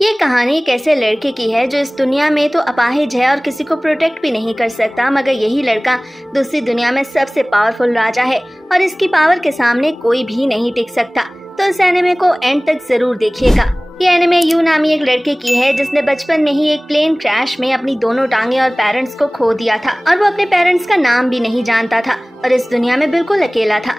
ये कहानी एक ऐसे लड़के की है जो इस दुनिया में तो अपाहिज है और किसी को प्रोटेक्ट भी नहीं कर सकता, मगर यही लड़का दूसरी दुनिया में सबसे पावरफुल राजा है और इसकी पावर के सामने कोई भी नहीं टिक सकता। तो इस एनिमे को एंड तक ज़रूर देखिएगा। ये एनिमे यू नामी एक लड़के की है, जिसने बचपन में ही एक प्लेन क्रैश में अपनी दोनों टांगे और पेरेंट्स को खो दिया था। और वो अपने पेरेंट्स का नाम भी नहीं जानता था, और इस दुनिया में बिल्कुल अकेला था।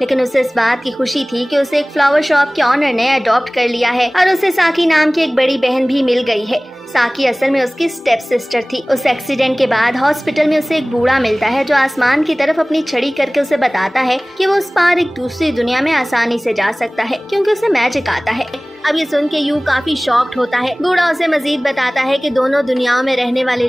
लेकिन उसे इस बात की खुशी थी कि उसे एक फ्लावर शॉप के ऑनर ने अडॉप्ट कर लिया है, और उसे साकी नाम की एक बड़ी बहन भी मिल गई है। साकी असल में उसकी स्टेप सिस्टर थी। उस एक्सीडेंट के बाद हॉस्पिटल में उसे एक बूढ़ा मिलता है जो आसमान की तरफ़ अपनी छड़ी करके उसे बताता है कि वो उस पार एक दूसरी दुनिया में आसानी से जा सकता है, क्योंकि उसे मैजिक आता है। अब ये सुन के यू काफ़ी शॉक्ड होता है। बूढ़ा उसे मजीद बताता है कि दोनों दुनियाओं में रहने वाले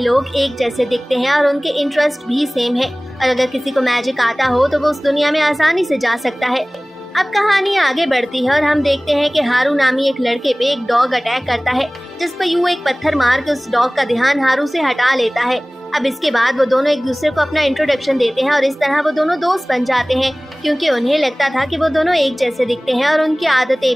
लोग एक जैसे दिखते हैं और उनके इंटरेस्ट भी सेम है। और अगर किसी को मैजिक आता हो तो वो उस दुनिया में आसानी से जा सकता है। अब कहानी आगे बढ़ती है और हम देखते हैं कि हारू नामी एक लड़के पे एक डॉग अटैक करता है, जिस पर यू एक पत्थर मार के उस डॉग का ध्यान हारू से हटा लेता है। अब इसके बाद वो दोनों एक दूसरे को अपना इंट्रोडक्शन देते हैं और इस तरह वो दोनों दोस्त बन जाते हैं, क्योंकि उन्हें लगता था कि वो दोनों एक जैसे दिखते हैं और उनकी आदतें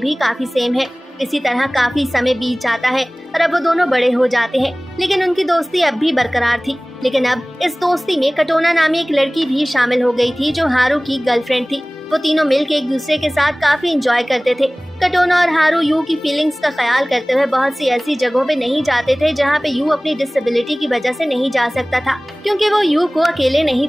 भी काफ़ी सेम है। इसी तरह काफ़ी समय बीत जाता है और अब वो दोनों बड़े हो जाते हैं, लेकिन उनकी दोस्ती अब भी बरकरार थी। लेकिन अब इस दोस्ती में कटोना नामी एक लड़की भी शामिल हो गई थी, जो हारू की गर्लफ्रेंड थी। वो तीनों मिलकर एक दूसरे के साथ काफ़ी इंजॉय करते थे। कटोना और हारू यू की फीलिंग्स का ख्याल करते हुए बहुत सी ऐसी जगहों पे नहीं जाते थे जहाँ पे यू अपनी डिसेबिलिटी की वजह से नहीं जा सकता था, क्योंकि वो यू को अकेले नहीं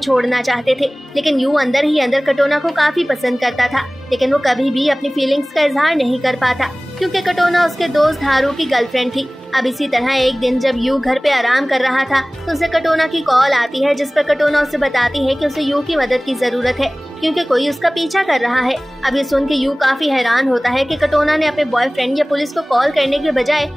छोड़ना चाहते थे। लेकिन यू अंदर ही अंदर कटोना को काफ़ी पसंद करता था, लेकिन वो कभी भी अपनी फीलिंग्स का इजहार नहीं कर पाता, क्योंकि कटोना उसके दोस्त हारू की गर्लफ्रेंड थी। अब इसी तरह एक दिन जब यू घर पे आराम कर रहा था तो उसे कटोना की कॉल आती है जिस पर कटोना उसे बताती है कि उसे यू की मदद की ज़रूरत है। क्योंकि कोई उसका पीछा कर रहा है। अब ये सुन के यू काफ़ी हैरान होता है कि कटोना ने अपने बॉयफ्रेंड या पुलिस को कॉल करने के बजाय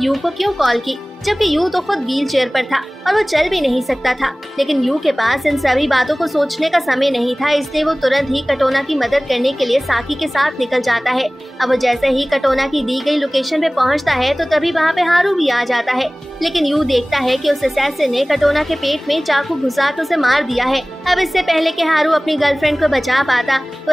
यू को क्यों कॉल की? जबकि यू तो खुद व्हील चेयर पर था और वो चल भी नहीं सकता था। लेकिन यू के पास इन सभी बातों को सोचने का समय नहीं था, इसलिए वो तुरंत ही कटोना की मदद करने के लिए साकी के साथ निकल जाता है। अब वो जैसे ही कटोना की दी गई लोकेशन पे पहुँचता है तो तभी वहाँ पे हारू भी आ जाता है। लेकिन यू देखता है कि उस असैसिन ने कटोना के पेट में चाकू घुसा कर उसे मार दिया है। अब इससे पहले कि हारू अपनी गर्लफ्रेंड को बचा पाता तो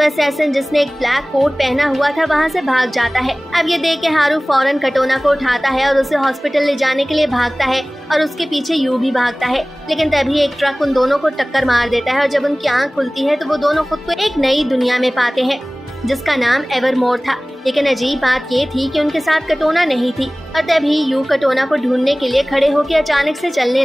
असैसन जिसने एक ब्लैक कोट पहना हुआ था वहाँ से भाग जाता है। अब ये देख के हारू फ़ौरन कटोना को उठाता है और उसे हॉस्पिटल ले जाने के लिए भागता है और उसके पीछे यू भी भागता है। लेकिन तभी एक ट्रक उन दोनों को टक्कर मार देता है और जब उनकी आँख खुलती है तो वो दोनों खुद को एक नई दुनिया में पाते हैं, जिसका नाम एवरमोर था। लेकिन अजीब बात ये थी कि उनके साथ कटोना नहीं थी और तभी यू कटोना को ढूँढने के लिए खड़े होकर अचानक से चलने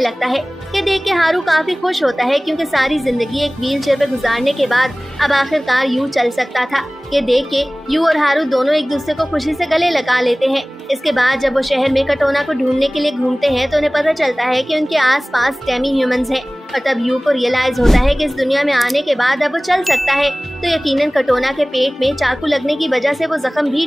लगता है। ये देख के हारू काफ़ी खुश होता है क्योंकि सारी ज़िंदगी एक व्हील चेयर गुजारने के बाद अब आखिरकार यू चल सकता था। ये देख के यू और हारू दोनों एक दूसरे को खुशी से गले लगा लेते हैं। इसके बाद जब वो शहर में कटोना को ढूँढने के लिए घूमते हैं तो उन्हें पता चलता है कि उनके आसपास टेमी ह्यूमंस हैं। और तब यू को रियलाइज़ होता है कि इस दुनिया में आने के बाद अब वो चल सकता है। तो यकीनन कटोना के पेट में चाकू लगने की वजह से वो जख्म भी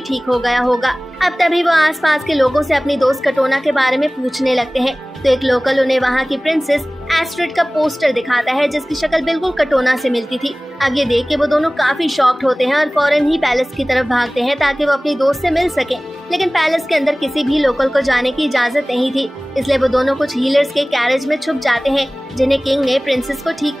ठीक हो गया होगा। अब तभी वो आसपास के लोगों से अपनी दोस्त कटोना के बारे में पूछने लगते हैं। तो एक लोकल उन्हें वहाँ की प्रिंसेस एस्ट्रिड का पोस्टर दिखाता है, जिसकी शक्ल बिल्कुल कटोना से मिलती थी। अब ये देख के वो दोनों काफ़ी शॉक्ड होते हैं और फ़ौरन ही पैलेस की तरफ़ भागते हैं ताकि वो अपनी दोस्त से मिल सके। लेकिन पैलेस के अंदर किसी भी लोकल को जाने की इजाज़त नहीं थी। इसलिए वो दोनों कुछ हीलर्स के कैरेज में छुप जाते हैं, जिन्हें किंग ने प्रिंसेस को ठीक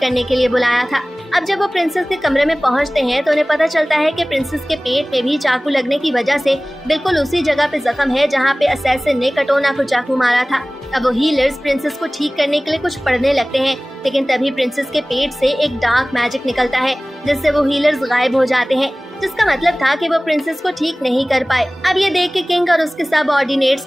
करने के लिए बुलाया था। अब जब वो प्रिंसेस के कमरे में पहुँचते हैं तो उन्हें पता चलता है कि प्रिंसेस के पेट में भी चाकू लगने की वजह से बिल्कुल उसी जगह पे जख्म है, जहाँ पे असैसिन ने कटोना को चाकू मारा था। अब वो हीलर्स प्रिंसेस को ठीक करने के लिए कुछ पढ़ने लगते हैं, लेकिन तभी प्रिंसेस के पेट से एक डार्क मैजिक निकलता है, जिससे वो हीलर्स गायब हो जाते हैं। जिसका मतलब था कि वो प्रिंसेस को ठीक नहीं कर पाए। अब ये देख के किंग और उसके सब ऑर्डिनेट्स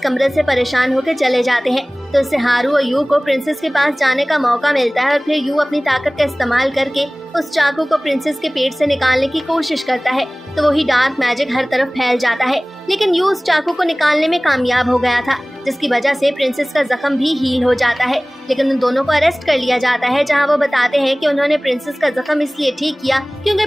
कमरे से परेशान होकर चले जाते हैं। तो उससे हारू और यू को प्रिंसेस के पास जाने का मौका मिलता है और फिर यू अपनी ताकत का इस्तेमाल करके उस चाकू को प्रिंसेस के पेट से निकालने की कोशिश करता है तो वही डार्क मैजिक हर तरफ़ फैल जाता है। लेकिन यू उस चाकू को निकालने में कामयाब हो गया था, जिसकी वजह से प्रिंसेस का जख्म भी हील हो जाता है। लेकिन उन दोनों को अरेस्ट कर लिया जाता है, जहाँ वो बताते हैं कि उन्होंने प्रिंसेस का जख्म इसलिए ठीक किया क्योंकि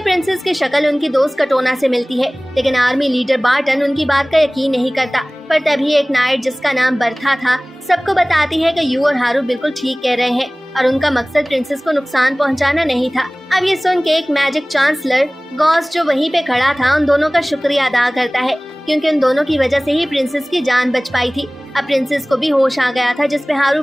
प्रिंसेस की शक्ल उनकी दोस्त कटोना से मिलती है। लेकिन आर्मी लीडर बार्टन उनकी बात का यकीन नहीं करता, पर तभी एक नाइट जिसका नाम बर्था था, सबको बताती है कि यू और हारू बिल्कुल ठीक कह रहे हैं। और उनका मकसद प्रिंसेस को नुकसान पहुंचाना नहीं था। अब ये सुन के एक मैजिक चांसलर गॉस जो वहीं पे खड़ा था, उन दोनों का शुक्रिया अदा करता है, क्योंकि उन दोनों की वजह से ही प्रिंसेस की जान बच पाई थी। अब प्रिंसेस को भी होश आ गया था, जिसपे हारू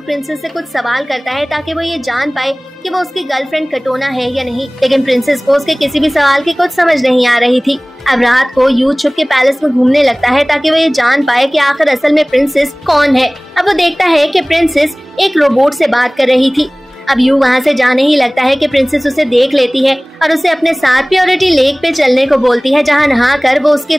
प्रिंसेस से कुछ सवाल करता है, ताकि वो ये जान पाए कि वो उसकी गर्लफ्रेंड कटोना है या नहीं। लेकिन प्रिंसेस को उसके किसी भी सवाल की कुछ समझ नहीं आ रही थी। अब रात को यू छुप के पैलेस में घूमने लगता है, ताकि वो ये जान पाए कि आखिर असल में प्रिंसेस कौन है। अब वो देखता है कि प्रिंसेस एक रोबोट से बात कर रही थी। अब यू वहाँ से जाने ही लगता है कि प्रिंसेस उसे देख लेती है और उसे अपने साथ प्योरिटी लेक पे चलने को बोलती है, जहाँ नहा कर वो उसके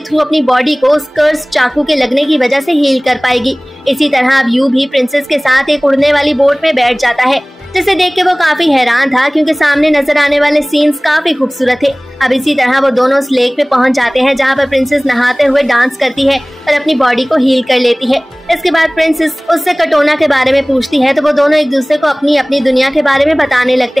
थ्रू अपनी बॉडी को उस कर्स चाकू के लगने की वजह से हील कर पाएगी। इसी तरह अब यू भी प्रिंसेस के साथ एक उड़ने वाली बोट में बैठ जाता है। जिसे देख के वो काफ़ी हैरान था, क्योंकि सामने नज़र आने वाले सीन्स काफ़ी खूबसूरत थे। अब इसी तरह वो दोनों उस लेक पे पहुँच जाते हैं, जहाँ पर प्रिंसेस नहाते हुए डांस करती है और अपनी बॉडी को हील कर लेती है। इसके बाद प्रिंसेस उससे कटोना के बारे में पूछती है तो वो दोनों एक दूसरे को अपनी अपनी दुनिया के बारे में बताने लगते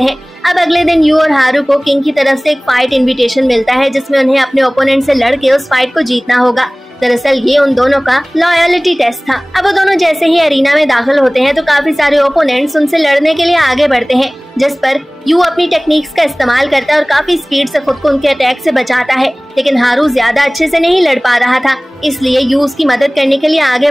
हैं। अब अगले दिन यू और हारू को किंग की तरफ़ से एक फाइट इनविटेशन मिलता है, जिसमें उन्हें अपने ओपोनेंट से लड़के उस फाइट को जीतना होगा। दरअसल ये उन दोनों का लॉयलिटी टेस्ट था। अब वो दोनों जैसे ही अरीना में दाखिल होते हैं तो काफ़ी सारे ओपोनेंट्स उनसे लड़ने के लिए आगे बढ़ते हैं, जिस पर यू अपनी टेक्निक्स का इस्तेमाल करता है और काफ़ी स्पीड से खुद को उनके अटैक से बचाता है। लेकिन हारू ज़्यादा अच्छे से नहीं लड़ पा रहा था, इसलिए यू उसकी मदद करने के लिए आगे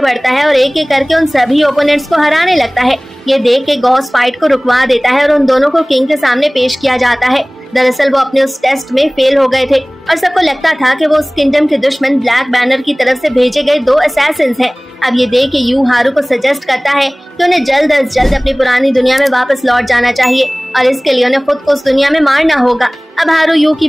बढ़ता है और एक एक करके उन सभी ओपोनेंट्स को हराने लगता है। ये देख के गॉस फाइट को रुकवा देता है और उन दोनों को किंग के सामने पेश किया जाता है। दरअसल वो अपने उस टेस्ट में फेल हो गए थे और सबको लगता था कि वो उस किंगडम के दुश्मन ब्लैक बैनर की तरफ़ से भेजे गए दो असैसिन हैं। अब ये देख के यू हारू को सजेस्ट करता है कि उन्हें जल्द अज जल्द अपनी पुरानी दुनिया में वापस लौट जाना चाहिए और इसके लिए उन्हें खुद को उस दुनिया में मारना होगा। अब हारू यू की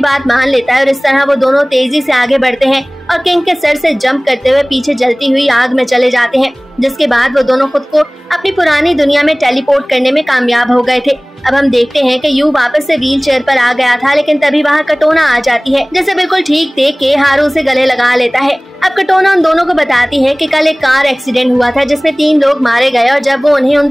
बात मान लेता है और इस तरह वो दोनों तेज़ी से आगे बढ़ते हैं और किंग के सर से जंप करते हुए पीछे जलती हुई आग में चले जाते हैं, जिसके बाद वो दोनों खुद को अपनी पुरानी दुनिया में टेलीपोर्ट करने में कामयाब हो गए थे। अब हम देखते हैं कि यू वापस से व्हील चेयर पर आ गया था, लेकिन तभी वहाँ कटोना आ जाती है, जैसे बिल्कुल ठीक देख के हारू उसे गले लगा लेता है। अब कटोना उन दोनों को बताती है कि कल एक कार एक्सीडेंट हुआ था, जिसमें तीन लोग मारे गए और जब वो उन्हें उन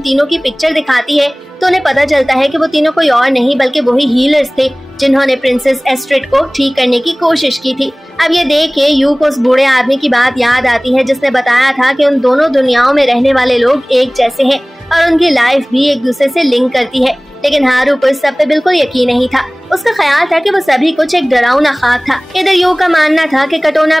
तीनों की पिक्चर दिखाती है तो उन्हें पता चलता है कि वो तीनों कोई और नहीं, बल्कि वही हीलर्स थे, जिन्होंने प्रिंसेस एस्ट्रेट को ठीक करने की कोशिश की थी। अब ये देख के यू को उस बूढ़े आदमी की बात याद आती है, जिसने बताया था कि उन दोनों दुनियाओं में रहने वाले लोग एक जैसे हैं और उनकी लाइफ भी एक दूसरे से लिंक करती है। लेकिन हारू को इस सब पे बिल्कुल यकीन नहीं था। उसका ख्याल था कि वो सभी कुछ एक डरावना खाक था। इधर यू का मानना था कि कटोना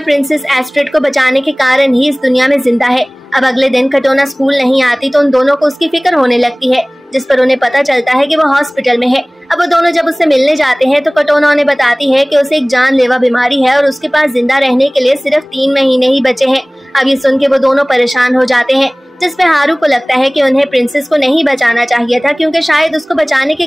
प्रिंसेस एस्ट्रेट को बचाने के कारण ही इस दुनिया में ज़िंदा है। अब अगले दिन कटोना स्कूल नहीं आती तो उन दोनों को उसकी फ़िक्र होने लगती है, जिस पर उन्हें पता चलता है कि वो हॉस्पिटल में है। अब वो दोनों जब उससे मिलने जाते हैं तो कटोना उन्हें बताती है कि उसे एक जानलेवा बीमारी है और उसके पास ज़िंदा रहने के लिए सिर्फ़ तीन महीने ही बचे हैं। अब ये सुन के वो दोनों परेशान हो जाते हैं। जिसपे हारू को लगता है कि उन्हें प्रिंसेस को नहीं बचाना चाहिए था, क्योंकि शायद उसको बचाने के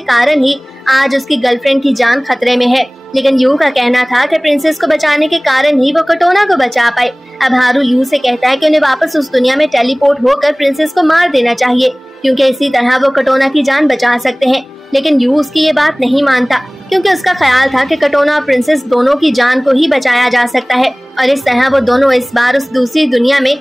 कारण ही आज उसकी गर्लफ्रेंड की जान खतरे में है। लेकिन यू का कहना था कि प्रिंसेस को बचाने के कारण ही वो कटोना को बचा पाए। अब हारू यू से कहता है कि उन्हें वापस उस दुनिया में टेलीपोर्ट होकर प्रिंसेस को मार देना चाहिए, क्योंकि इसी तरह वो कटोना की जान बचा सकते हैं। लेकिन यू उसकी ये बात नहीं मानता, क्योंकि उसका ख्याल था कि कटोना और प्रिंसेस दोनों की जान को ही बचाया जा सकता है, और इस तरह वो दोनों इस बार उस दूसरी दुनिया में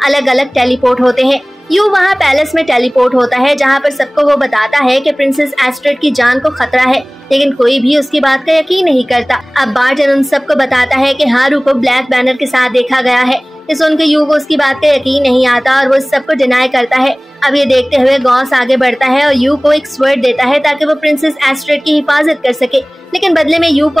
अलग अलग टेलीपोर्ट होते हैं। यू वहाँ पैलेस में टेलीपोर्ट होता है, जहाँ पर सबको वो बताता है कि प्रिंसेस एस्ट्रेड की जान को खतरा है, लेकिन कोई भी उसकी बात का यकीन नहीं करता। अब बार्टन उन सबको बताता है कि हारू को ब्लैक बैनर के साथ देखा गया है। इस उनके यू को उसकी बात का यकीन नहीं आता और वो सबको डिनाई करता है। अब ये देखते हुए गौस आगे बढ़ता है और यू को एक स्वर्ड देता है ताकि वो प्रिंसेस एस्ट्रेड की हिफाजत कर सके। लेकिन बदले में यू को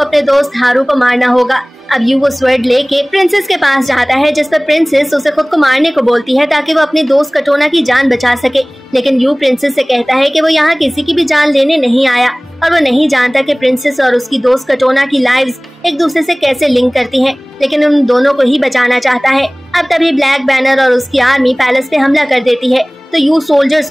अपने दोस्त हारू को मारना होगा। अब यू वो स्वर्ड लेके प्रिंसेस के पास जाता है, जिस पर प्रिंसेस उसे खुद को मारने को बोलती है ताकि वो अपनी दोस्त कटोना की जान बचा सके। लेकिन यू प्रिंसेस से कहता है कि वो यहाँ किसी की भी जान लेने नहीं आया और वो नहीं जानता कि प्रिंसेस और उसकी दोस्त कटोना की लाइव्स एक दूसरे से कैसे लिंक करती हैं। लेकिन उन दोनों को ही बचाना चाहता है। अब तभी ब्लैक बैनर और उसकी आर्मी पैलेस पे हमला कर देती है। तो यू सोल्जर्स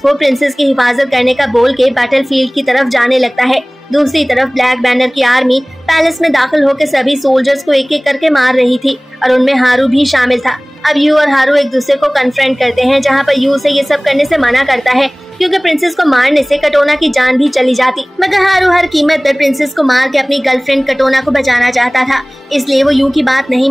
को प्रिंसेस की हिफाजत करने का बोल के बैटल फ़ील्ड की तरफ़ जाने लगता है। दूसरी तरफ़ ब्लैक बैनर की आर्मी पैलेस में दाखिल होकर सभी सोल्जर्स को एक एक करके मार रही थी और उनमें हारू भी शामिल था। अब यू और हारू एक दूसरे को कन्फ्रेंट करते हैं, जहाँ पर यू से ये सब करने से मना करता है। क्योंकि प्रिंसेस को मारने से कटोना की जान भी चली जाती। मगर हारू हर कीमत पर प्रिंसेस को मार के अपनी गर्लफ्रेंड कटोना को बचाना चाहता था। इसलिए वो यू की बात नहीं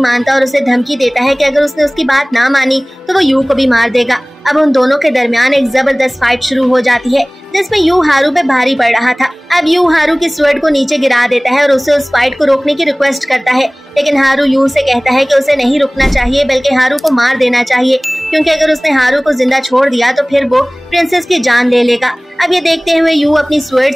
मानता और उसे धमकी देता है कि अगर उसने उसकी बात ना मानी तो वो यू को भी मार देगा। अब उन दोनों के दरमियान एक ज़बरदस्त फाइट शुरू हो जाती है, जिसमें यू हारू पे भारी पड़ रहा था। अब यू हारू की स्वर्ड को नीचे गिरा देता है और उसे उस फाइट को रोकने की रिक्वेस्ट करता है। लेकिन हारू यू से कहता है कि उसे नहीं रुकना चाहिए, बल्कि हारू को मार देना चाहिए। क्योंकि अगर उसने हारू को ज़िंदा छोड़ दिया तो फिर वो प्रिंसेस की जान ले लेगा। अब ये देखते हुए यू अपनी स्वर्ड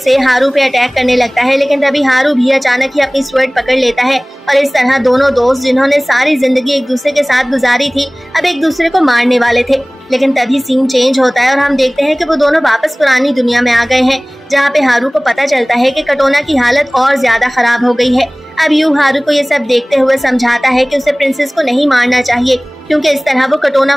से हारू पे अटैक करने लगता है, लेकिन तभी हारू भी अचानक ही अपनी स्वेट पकड़ लेता है और इस तरह दोनों दोस्त जिन्होंने सारी ज़िंदगी एक दूसरे के साथ गुजारी थी, अब एक दूसरे को मारने वाले थे। लेकिन तभी सीन चेंज होता है और हम देखते हैं कि वो दोनों वापस पुरानी दुनिया में आ गए हैं, जहाँ पे हारू को पता चलता है कि कटोना की हालत और ज़्यादा खराब हो गई है। अब यू हारू को ये सब देखते हुए समझाता है कि उसे प्रिंसेस को नहीं मारना चाहिए। क्योंकि इस तरह वो कटोना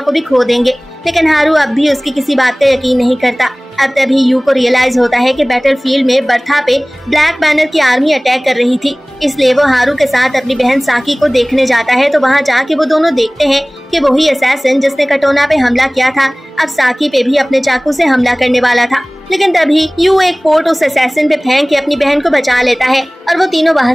को भी खो देंगे। लेकिन हारू अब भी उसकी किसी बात का यकीन नहीं करता। अब तभी यू को रियलाइज़ होता है कि बैटल फ़ील्ड में बर्था पे ब्लैक बैनर की आर्मी अटैक कर रही थी। इसलिए वो हारू के साथ अपनी बहन साकी को देखने जाता है तो वहाँ जाके वो दोनों देखते हैं कि वही असैसिन जिसने कटोना पे हमला किया था, अब साकी पे भी अपने चाकू से हमला करने वाला था। लेकिन तभी यू एक पोर्ट उस असैसिन पे फेंक के अपनी बहन को बचा लेता है और वो तीनों वहाँ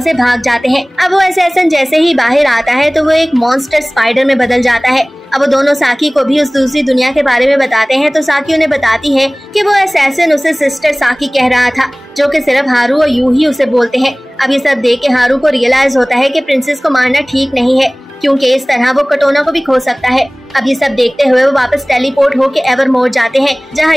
से भाग जाते हैं। अब वो असैसिन जैसे ही बाहर आता है तो वो एक मॉन्स्टर स्पाइडर में बदल जाता है। अब वो दोनों साकी को भी उस दूसरी दुनिया के बारे में बताते हैं तो साकी उन्हें बताती है कि वो असैसिन उसे सिस्टर साकी कह रहा था, जो कि सिर्फ़ हारू और यू ही उसे बोलते हैं। अब ये सब देख के हारू को रियलाइज़ होता है कि प्रिंसेस को मारना ठीक नहीं है, क्योंकि इस तरह वो कटोना को भी खो सकता है। अब ये सब देखते हुए वो वापस टेलीपोर्ट होके एवर मोर जाते हैं, जहाँ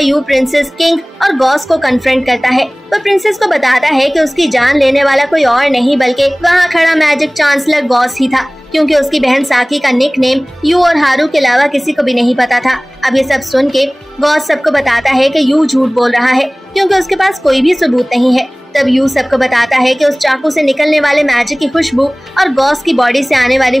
यू प्रिंसेस किंग और गॉस को कन्फ्रंट करता है। वो प्रिंसेस को बताता है कि उसकी जान लेने वाला कोई और नहीं, बल्कि वहाँ खड़ा मैजिक चांसलर गॉस ही था, क्योंकि उसकी बहन साकी का निक नेम यू और हारू के अलावा किसी को भी नहीं पता था। अब ये सब सुन के गॉस सबको बताता है कि यू झूठ बोल रहा है, क्योंकि उसके पास कोई भी सबूत नहीं है। तब यू सबको बताता है कि उस चाकू से निकलने वाले मैजिक की खुशबू और गॉस की बॉडी से आने वाली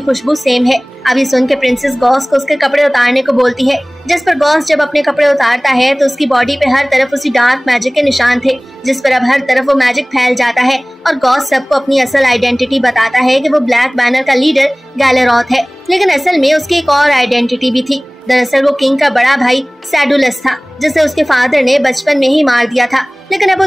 खुशबू सेम है। अभी सुन के प्रिंसेस गॉस को उसके कपड़े उतारने को बोलती है, जिस पर गॉस जब अपने कपड़े उतारता है तो उसकी बॉडी पे हर तरफ़ उसी डार्क मैजिक के निशान थे, जिस पर अब हर तरफ़ वो मैजिक फैल जाता है और गॉस सबको अपनी असल आइडेंटिटी बताता है कि वो ब्लैक बैनर का लीडर गैलेरॉथ है। लेकिन असल में उसकी एक और आइडेंटिटी भी थी। दरअसल वो किंग का बड़ा भाई सैडुलस था, जिसे उसके फादर ने बचपन में ही मार दिया था, लेकिन अब वो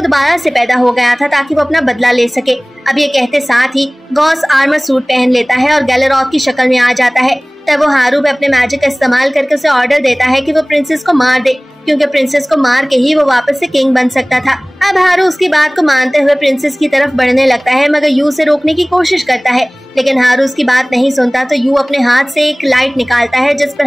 दोबारा से पैदा हो गया था ताकि वो अपना बदला ले सके। अब ये कहते साथ ही गॉस आर्मर सूट पहन लेता है और गैलेरॉथ की शक्ल में आ जाता है। तब वो हारू पे अपने मैजिक का इस्तेमाल करके उसे ऑर्डर देता है कि वो प्रिंसेस को मार दे, क्योंकि प्रिंसेस को मार के ही वो वापस से किंग बन सकता था। अब हारू उसकी बात को मानते हुए प्रिंसेस की तरफ़ बढ़ने लगता है, मगर यू से रोकने की कोशिश करता है। लेकिन हारू उसकी बात नहीं सुनता तो यू अपने हाथ से एक लाइट निकालता है, जिस पर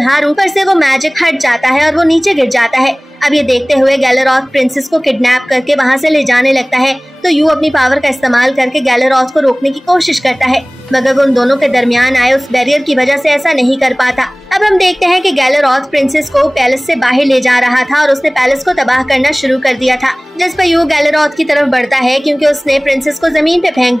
हारू पर से वो मैजिक हट जाता है और वो नीचे गिर जाता है। अब ये देखते हुए गैलरॉथ प्रिंसेस को किडनैप करके वहाँ से ले जाने लगता है तो यू अपनी पावर का इस्तेमाल करके गैलरॉथ को रोकने की कोशिश करता है। मगर वो उन दोनों के दरमियान आए उस बैरियर की वजह से ऐसा नहीं कर पाता। अब हम देखते हैं कि गैलरॉथ प्रिंसेस को पैलेस से बाहर ले जा रहा था और उसने पैलेस को तबाह करना शुरू कर दिया था, जिस पर यू गैलरॉथ की तरफ़ बढ़ता है क्योंकि उसने प्रिंसेस को ज़मीन पे फेंक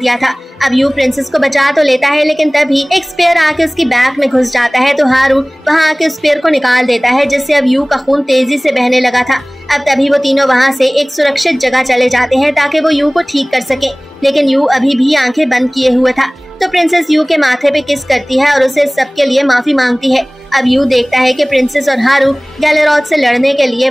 दिया था। अब यू प्रिंसेस को बचा तो लेता है, लेकिन तभी एक स्पेयर आके उसकी बैग में घुस जाता है तो हारू वहाँ आके उस स्पेयर को निकाल देता है, जिससे अब यू का खून तेज़ी से बहने लगा था। अब तभी वो तीनों वहाँ से एक सुरक्षित जगह चले जाते हैं ताकि वो यू को ठीक कर सके। लेकिन यू अभी भी आँखें बंद किए हुए था। तो प्रिंसेस यू के माथे पे किस करती है और उसे सबके लिए माफ़ी मांगती है। अब यू देखता है कि प्रिंसेस और हारू गैलेरॉथ से लड़ने के लिए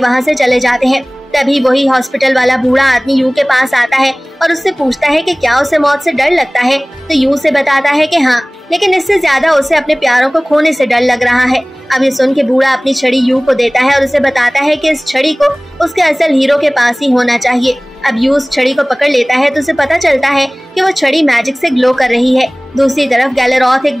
वहाँ से चले जाते हैं। तभी वही हॉस्पिटल वाला बूढ़ा आदमी यू के पास आता है और उससे पूछता है कि क्या उसे मौत से डर लगता है। तो यू से बताता है कि हाँ लेकिन इससे ज़्यादा उसे अपने प्यारों को खोने से डर लग रहा है। अब ये सुन के बूढ़ा अपनी छड़ी यू को देता है और उसे बताता है कि इस छड़ी को उसके असल हीरो के पास ही होना चाहिए। अब यू उस छड़ी को पकड़ लेता है तो उसे पता चलता है कि वो छड़ी मैजिक से ग्लो कर रही है। दूसरी तरफ़ गैलेरॉथ एक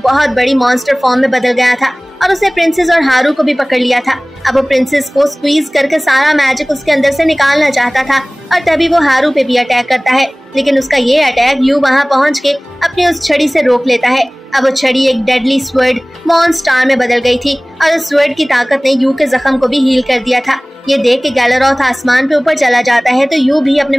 बहुत बड़ी मॉन्स्टर फॉर्म में बदल गया था और उसने प्रिंसेस और हारू को भी पकड़ लिया था। अब वो प्रिंसेस को स्क्वीज करके सारा मैजिक उसके अंदर से निकालना चाहता था और तभी वो हारू पे भी अटैक करता है। लेकिन उसका ये अटैक यू वहाँ पहुँच के अपनी उस छड़ी से रोक लेता है। अब वो छड़ी एक डेडली स्वर्ड मॉन स्टार में बदल गई थी। और उस स्वर्ड की ताकत ने यू के जख्म को भी हील कर दिया था। ये देख के गैलरॉथ आसमान पे ऊपर चला जाता है तो यू भी अपने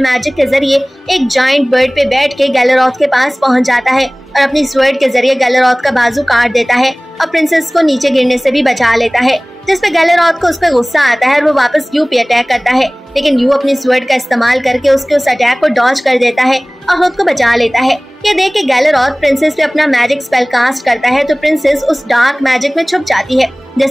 मैजिक के ज़रिए एक जॉइंट बर्ड पे बैठ के गैलरॉथ के पास पहुँच जाता है और अपनी स्वर्ड के ज़रिए गैलरॉथ का बाजू काट देता है और प्रिंसेस को नीचे गिरने से भी बचा लेता है। जिसपे गैलरॉथ को उस पर गुस्सा आता है और वो वापस यू पे अटैक करता है, लेकिन यू अपनी स्वर्ड का इस्तेमाल करके उसके उस अटैक को डॉज कर देता है और खुद को बचा लेता है। ये देख के गैलर और प्रिंसेस पे अपना मैजिक स्पेल कास्ट करता है तो प्रिंसेस उस डार्क मैजिक में छुप जाती है, जिस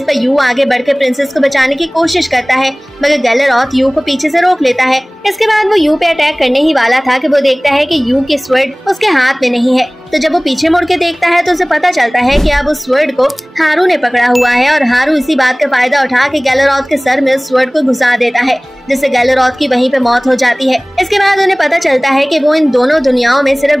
पर यू आगे बढ़कर प्रिंसेस को बचाने की कोशिश करता है, मगर गैलरॉथ यू को पीछे से रोक लेता है। इसके बाद वो यू पे अटैक करने ही वाला था कि वो देखता है कि यू की स्वर्ड उसके हाथ में नहीं है। तो जब वो पीछे मुड़ के देखता है तो उसे पता चलता है कि अब उस स्वर्ड को हारू ने पकड़ा हुआ है और हारू इसी बात का फ़ायदा उठा के गैलरॉथ के सर में स्वर्ड को घुसा देता है, जिससे गैलरॉथ की वहीं पे मौत हो जाती है। इसके बाद उन्हें पता चलता है कि वो इन दोनों दुनियाओं में सिर्फ़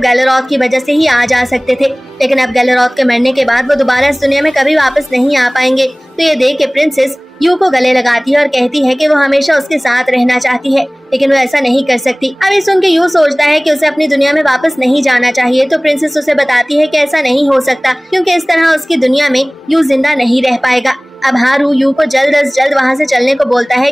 गैलरॉथ की वजह से ही आ जा सकते थे, लेकिन अब गैलरॉथ के मरने के बाद वो दोबारा इस दुनिया में कभी वापस नहीं आ पाएँगे। तो ये देख के प्रिंसेस यू को गले लगाती है और कहती है कि वो हमेशा उसके साथ रहना चाहती है, लेकिन वो ऐसा नहीं कर सकती। अब सुन के यू सोचता है कि उसे अपनी दुनिया में वापस नहीं जाना चाहिए तो प्रिंसेस उसे बताती है कि ऐसा नहीं हो सकता, क्योंकि इस तरह उसकी दुनिया में यू ज़िंदा नहीं रह पाएगा। अब हारू यू को जल्द अज जल्द वहाँ से चलने को बोलता है,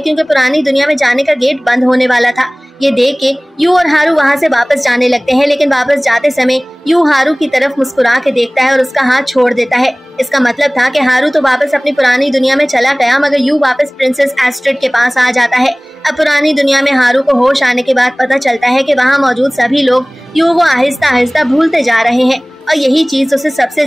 क्योंकि पुरानी दुनिया में जाने का गेट बंद होने वाला था। ये देख के यू और हारू वहाँ से वापस जाने लगते हैं, लेकिन वापस जाते समय यू हारू की तरफ़ मुस्कुरा के देखता है और उसका हाथ छोड़ देता है। इसका मतलब था कि हारू तो वापस अपनी पुरानी दुनिया में चला गया, मगर यू वापस प्रिंसेस एस्ट्रेड के पास आ जाता है। अब पुरानी दुनिया में हारू को होश आने के बाद पता चलता है कि वहाँ मौजूद सभी लोग यू को आहिस्ता आहिस्ता भूलते जा रहे हैं, और यही चीज़ उसे सबसे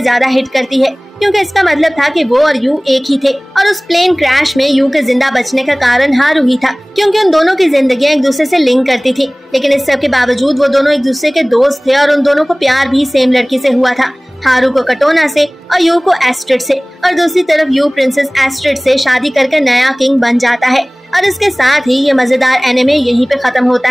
ज़्यादा हिट करती है। क्योंकि इसका मतलब था कि वो और यू एक ही थे और उस प्लेन क्रैश में यू के ज़िंदा बचने का कारण हारू ही था, क्योंकि उन दोनों की ज़िंदगी एक दूसरे से लिंक करती थी। लेकिन इस सब के बावजूद वो दोनों एक दूसरे के दोस्त थे और उन दोनों को प्यार भी सेम लड़की से हुआ था, हारू को कटोना से और यू को एस्ट्रेड से। और दूसरी तरफ़ यू प्रिंसेस एस्ट्रेड से शादी करके नया किंग बन जाता है और इसके साथ ही ये मज़ेदार एनिमे यहीं पे खत्म होता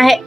है।